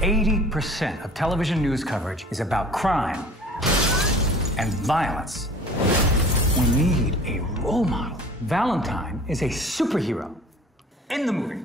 80% of television news coverage is about crime and violence. We need a role model. Valentine is a superhero in the movie.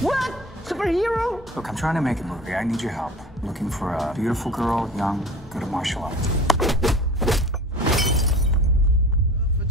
What? Superhero? Look, I'm trying to make a movie. I need your help. I'm looking for a beautiful girl, young, good at martial arts.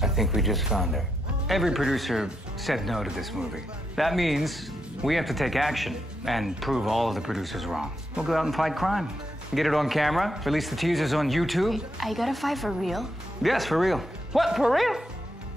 I think we just found her. Every producer said no to this movie. That means we have to take action and prove all of the producers wrong. We'll go out and fight crime. Get it on camera, release the teasers on YouTube. Are you gonna fight for real? Yes, for real. What, for real?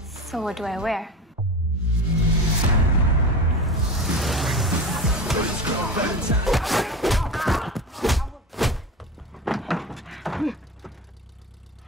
So what do I wear?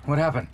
What happened?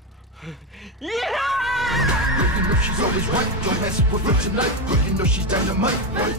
You know she's always right. Don't mess with her tonight. But you know she's dynamite, right?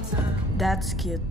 That's cute.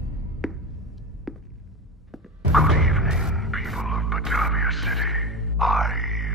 Good evening, people of Batavia City. I,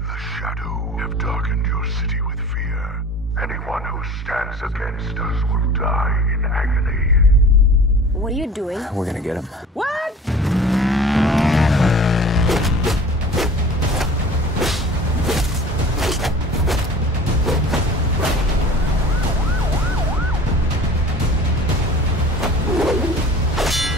the Shadow, have darkened your city with fear. Anyone who stands against us will die in agony. What are you doing? We're gonna get him. What?